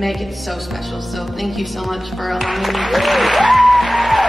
make it so special. So thank you so much for allowing me.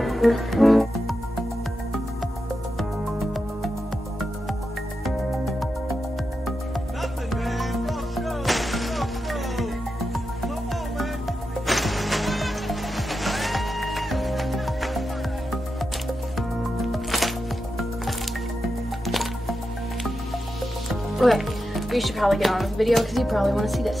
Okay, we should probably get on with the video because you probably want to see this.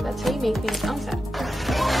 That's how you make things sound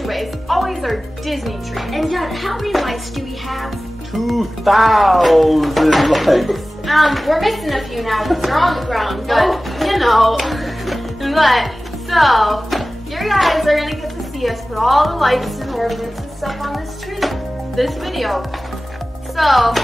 sad. Anyways, always our Disney treat. And Dad, how many lights do we have? 2,000 likes. Um, we're missing a few now because they're on the ground, but you know. but so you guys are gonna get to see us put all the lights and ornaments and stuff on this tree, this video. So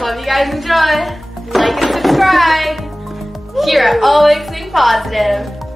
hope you guys enjoy. Like and subscribe here at Always Think Positive.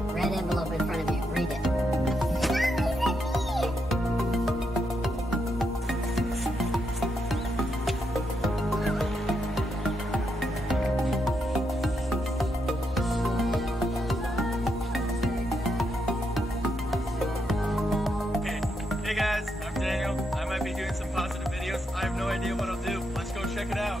I have no idea what I'll do. Let's go check it out.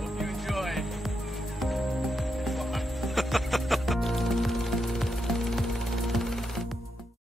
Hope you enjoy.